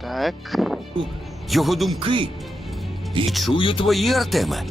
Так. його думки. І чую твої, Артеме.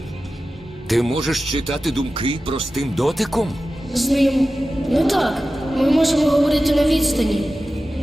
Ти можеш читати думки простим дотиком? З ним. Ну так, ми можемо говорити на відстані.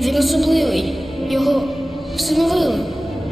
Він особливий. Його всиновили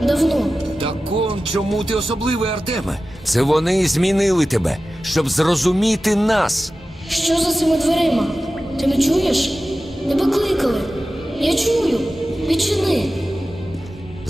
давно. Так он чому ти особливий, Артеме? Це вони змінили тебе, щоб зрозуміти нас. Що за цими дверима? Ти не чуєш? Тебе кликали. Я чую. Відчини.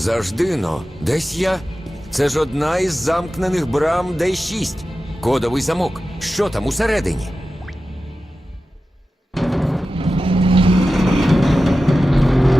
Завжди но, десь я. Це ж одна із замкнених брам Д6. Кодовий замок. Що там усередині?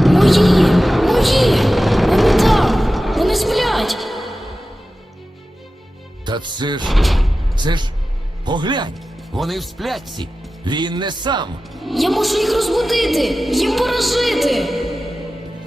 Мої! Мої! Вони там! Вони сплять! Та це ж. Це ж. Поглянь, вони в сплятці. Він не сам. Я мушу їх розбудити! Їм пора жити!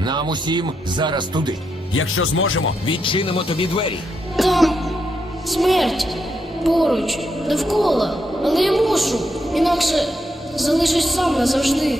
Нам усім зараз туди. Якщо зможемо, відчинимо тобі двері. Там смерть поруч, довкола, але я мушу, інакше залишусь сам назавжди.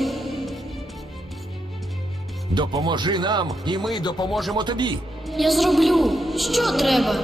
Допоможи нам, і ми допоможемо тобі. Я зроблю, що треба.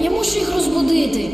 Я мушу їх розбудити.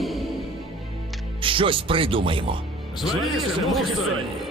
Щось придумаємо. Полковнику,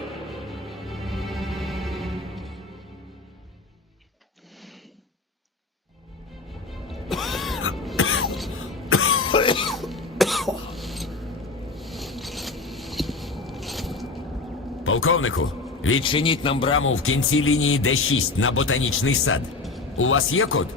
відчиніть нам браму в кінці лінії Д6 на ботанічний сад. У вас є код?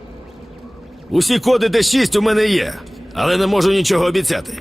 Усі коди Д6 у мене є, але не можу нічого обіцяти.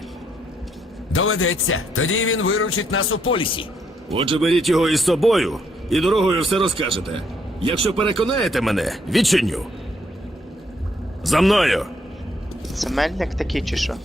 Доведеться. Тоді він виручить нас у полісі. Отже, беріть його із собою і дорогою все розкажете. Якщо переконаєте мене, відчиню. За мною! Це мельник такий чи що?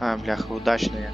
А, бляха, удачно я.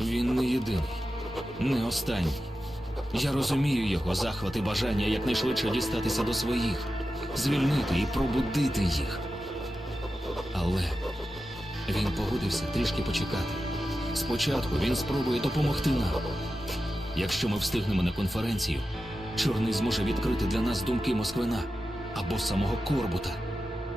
Він не єдиний, не останній. Я розумію його захват і бажання якнайшвидше дістатися до своїх, звільнити і пробудити їх. Але він погодився трішки почекати. Спочатку він спробує допомогти нам. Якщо ми встигнемо на конференцію, чорний зможе відкрити для нас думки Москвина або самого Корбута.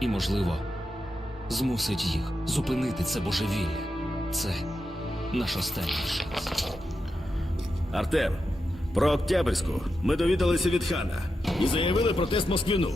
І, можливо, змусить їх зупинити це божевілля. Це наш останній шанс. Артем, про Октябрьську ми довідалися від хана і заявили протест Москвину.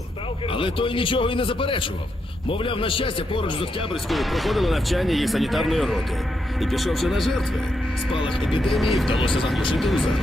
Але той нічого і не заперечував. Мовляв, на щастя, поруч з Октябрьською проходило навчання їх санітарної роти. І пішовши на жертви, спалах епідемії вдалося заглушити у зароду.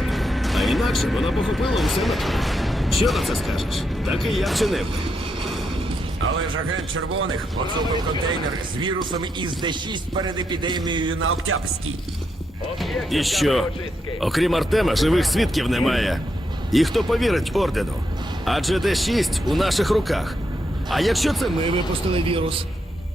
А інакше вона похопила усе на. Що на це скажеш? Так і я вчинив. Агент червоних поцупив контейнер з вірусом із Д6 перед епідемією на Октябрській. І що? Окрім Артема, живих свідків немає. І хто повірить ордену? Адже Д6 у наших руках. А якщо це ми випустили вірус?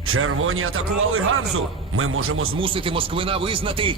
Червоні атакували Ганзу. Ми можемо змусити Москвина визнати.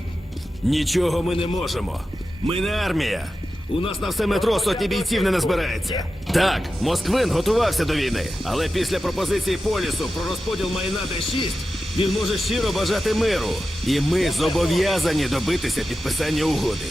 Нічого ми не можемо. Ми не армія. У нас на все метро сотні бійців не назбирається. Так, Москвин готувався до війни, але після пропозиції полісу про розподіл майна Д6 він може щиро бажати миру. І ми зобов'язані добитися підписання угоди.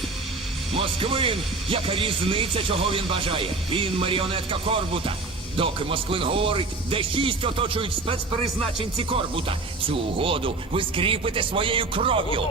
Москвин, яка різниця, чого він бажає? Він маріонетка Корбута. Доки Москвин говорить, Д6 оточують спецпризначенці Корбута. Цю угоду ви скріпите своєю кров'ю.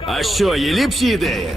А що, є ліпші ідеї?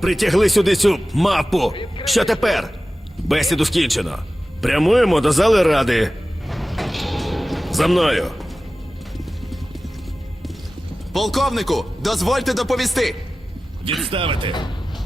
Притягли сюди цю мапу. Що тепер? Бесіду скінчено. Прямуємо до зали ради. За мною. Полковнику, дозвольте доповісти. Відставити.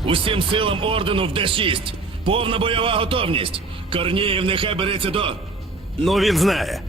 Усім силам ордену в Д6. Повна бойова готовність. Корнієв нехай береться до. Ну, він знає.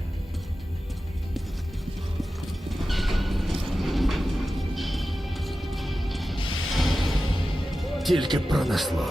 Тільки пронесло.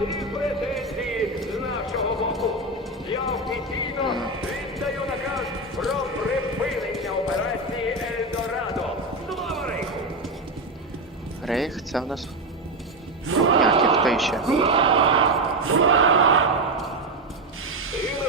Всі претензії з нашого боку. Я офіційно віддаю наказ про припинення операції Ельдорадо. Слава Рейху! Рейх, це в нас. Як хто ще?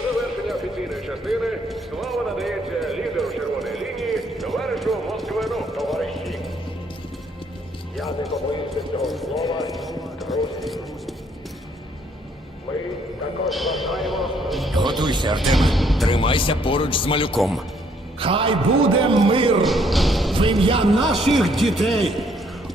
Завершення офіційної частини слово надається лідеру червоної лінії, товаришу Москвину, товариші. Я не побоюся цього Готуйся, Артеме. Тримайся поруч з малюком. Хай буде мир в ім'я наших дітей.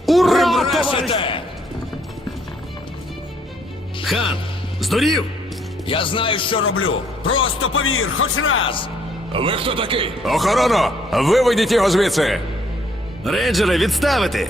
Ура, товариш! Хан! Здурів! Я знаю, що роблю. Просто повір, хоч раз. Ви хто такий? Охорона! Виведіть його звідси! Рейнджери, відставити!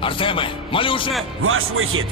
Артеме, малюше, ваш вихід.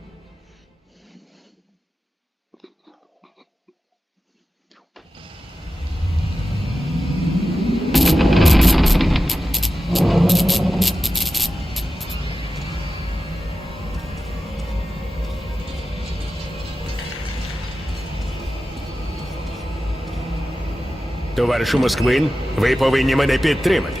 Товаришу Москвин, ви повинні мене підтримати.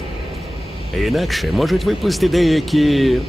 Інакше можуть виплисти деякі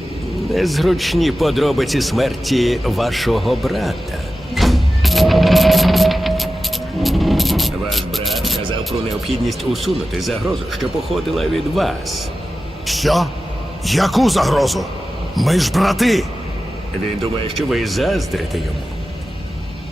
незручні подробиці смерті вашого брата. Ваш брат казав про необхідність усунути загрозу, що походила від вас. Що? Яку загрозу? Ми ж брати. Він думає, що ви заздрите йому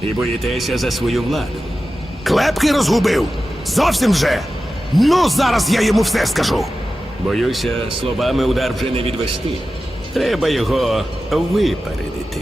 і боїтеся за свою владу. Клепки розгубив. Зовсім же. Ну, зараз я йому все скажу. Боюся, словами удар вже не відвести. Треба його випередити.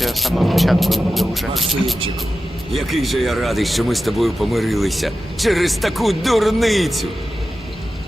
Я з початку не дуже. Максимчику, який же я радий, що ми з тобою помирилися через таку дурницю.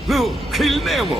Ну, хильнемо.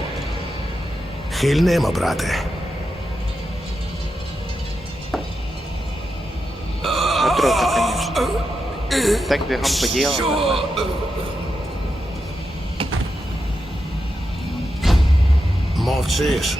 Хильнемо, брате. Так бігом поділимо. Мовчиш.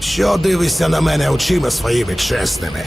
Що дивишся на мене очима своїми чесними?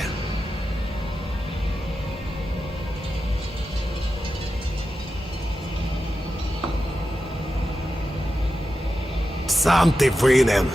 Сам ти винен.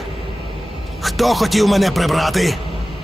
Хто хотів мене прибрати?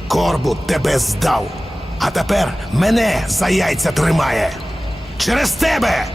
Корбут тебе здав. А тепер мене за яйця тримає. Через тебе!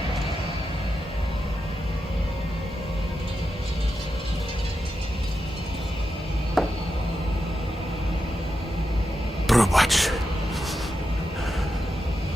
Пробач.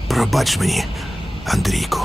Пробач мені, Андрійку.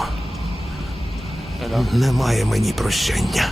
Немає мені прощення.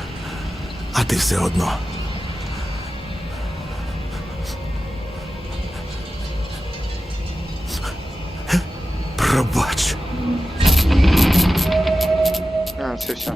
А ти все одно. А, це все.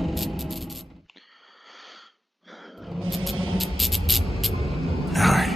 Ой.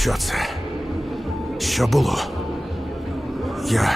Що це? Що було? Я.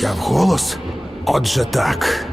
Я вголос? Отже так.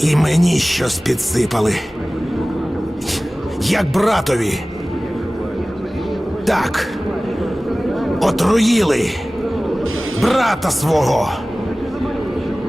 І мені щось підсипали. Як братові. Так. Отруїли. Брата свого.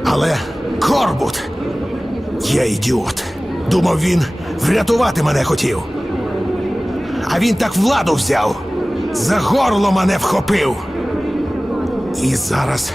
Але Корбут. Я ідіот. Думав, він врятувати мене хотів. А він так владу взяв. За горло мене вхопив. І зараз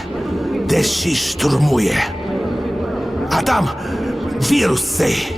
десь щось штурмує. А там вірус цей.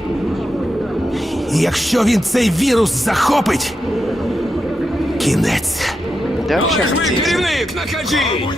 І якщо він цей вірус захопить, кінець. Де керівник, накажіть!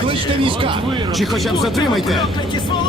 Кличте війська, чи хоча б затримайте.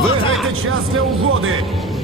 Виграйте час для угоди.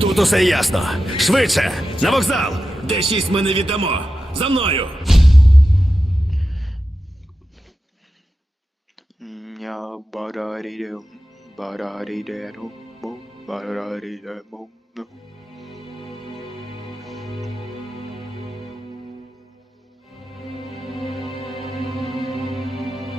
Тут усе ясно. Швидше! На вокзал! Де шість ми не віддамо! За мною!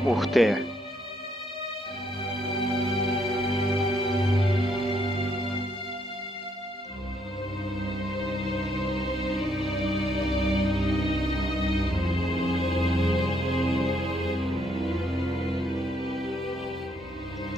Ух ти.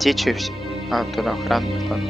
течью все. А, тут охрана, ладно.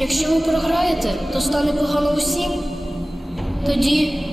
Якщо ви програєте, то стане погано усім. Тоді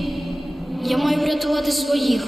я маю врятувати своїх.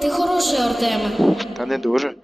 Ти хороший, Артеме. Та не дуже.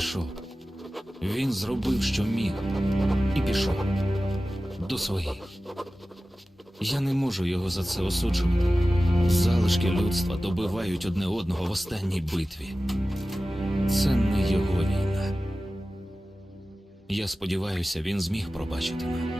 Пішов. Він зробив, що міг, і пішов до своїх. Я не можу його за це осуджувати. Залишки людства добивають одне одного в останній битві. Це не його війна. Я сподіваюся, він зміг пробачити нам.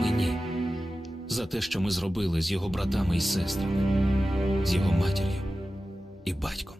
Мені за те, що ми зробили з його братами і сестрами, з його матір'ю і батьком.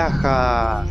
Бляха.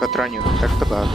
Патронів не так то багато.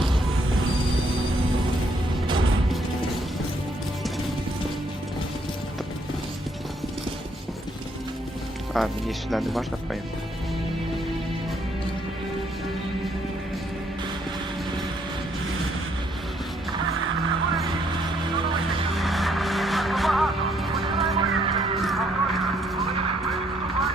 А, мені сюди не можна поїм.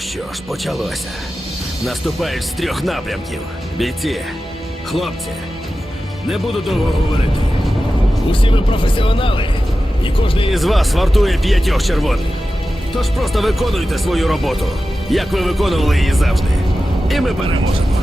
Що ж, почалося. Наступають з трьох напрямків. Бійці, хлопці, не буду довго говорити. Усі ви професіонали, і кожен із вас вартує п'ятьох червоних. Тож просто виконуйте свою роботу, як ви виконували її завжди. І ми переможемо.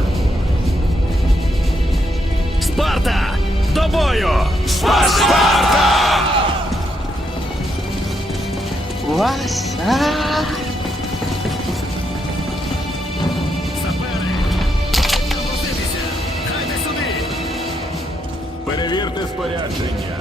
Спарта! До бою! Вас! А! Перевірте спорядження.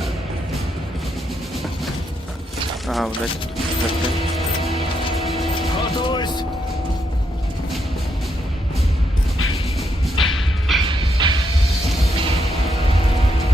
Ага, вони тут. завжди. Готуйсь!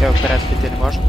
Я вперед піти не можу.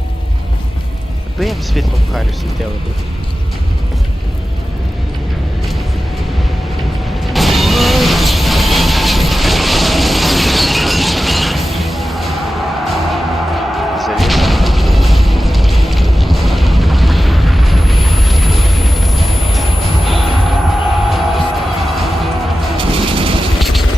Би їм світлом харю світили би.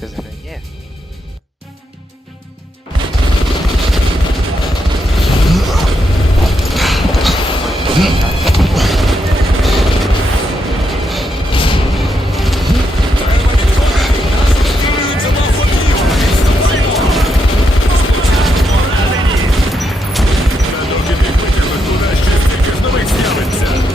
Чого вийти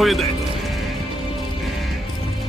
доповідайте.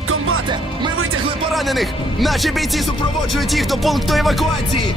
Комбате! Ми витягли поранених! Наші бійці супроводжують їх до пункту евакуації!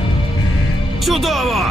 Чудово!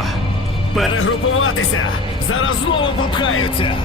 Перегрупуватися! Зараз знову попхаються!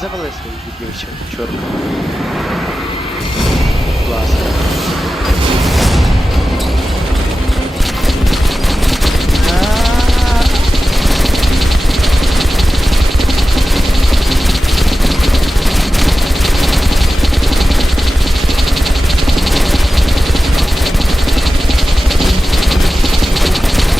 Завели свої відбивчі, чорну. Класно. А,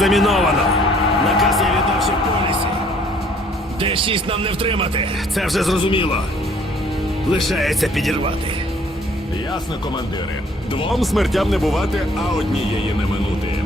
заміновано. Наказ я віддав ще в полісі. Д-6 нам не втримати. Це вже зрозуміло. Лишається підірвати. Ясно, командири. Двом смертям не бувати, а однієї не минути.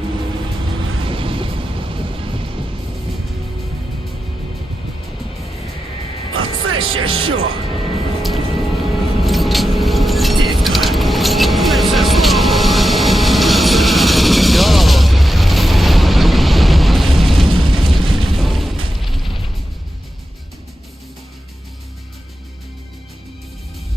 А це ще що?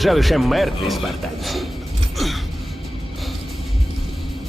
Тут же лише мертві спартанці.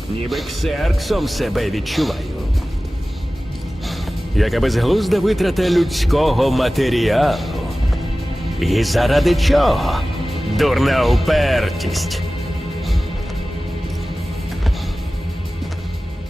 Ніби ксерксом себе відчуваю. Яка безглузда витрата людського матеріалу. І заради чого? Дурна упертість.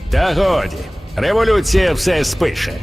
Та годі, революція все спише.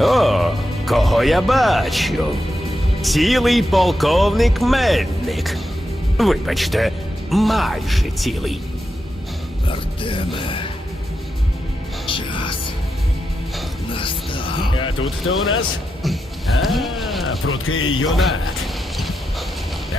О, кого я бачу? Цілий полковник Мельник. Вибачте, майже цілий. Артеме. Час. Настав. А тут хто у нас? А, прудкий юнак.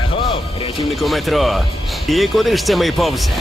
Аго, рятівнику метро. І куди ж це ми повземо?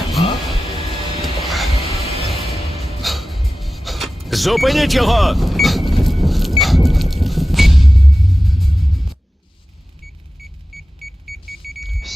Зупиніть його!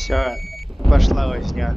Все, пошла возня.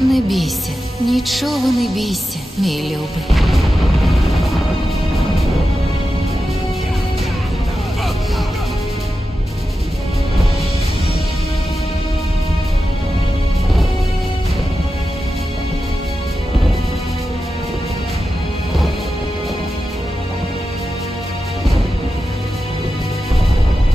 Не бійся, нічого не бійся, мій любий.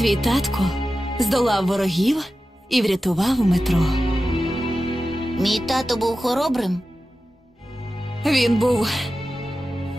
Твій татко здолав ворогів і врятував метро. Мій тато був хоробрим. Він був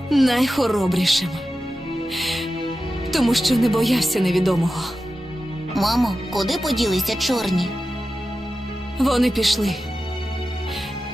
найхоробрішим, тому що не боявся невідомого. Мамо, куди поділися чорні? Вони пішли,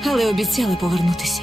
але обіцяли повернутися.